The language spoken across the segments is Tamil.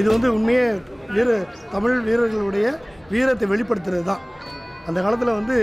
இது வந்து உண்மையே வீர தமிழ் வீரர்களுடைய வீரத்தை வெளிப்படுத்துறது தான். அந்த காலத்தில் வந்து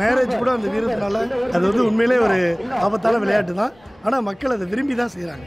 மேரேஜ் கூட அந்த வீரத்தினால அது வந்து உண்மையிலே ஒரு ஆபத்தான விளையாட்டு தான். ஆனால் மக்கள் அதை விரும்பி தான் செய்கிறாங்க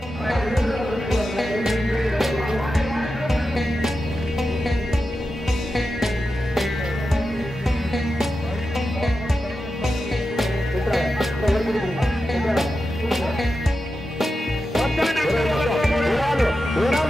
In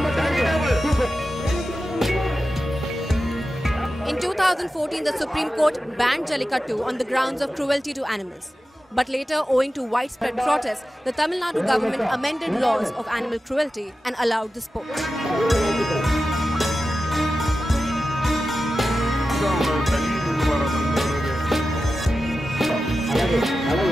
2014, the Supreme Court banned Jallikattu on the grounds of cruelty to animals. But later, owing to widespread protests, the Tamil Nadu government amended laws of animal cruelty and allowed the sport.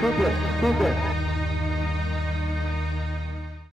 Super, super.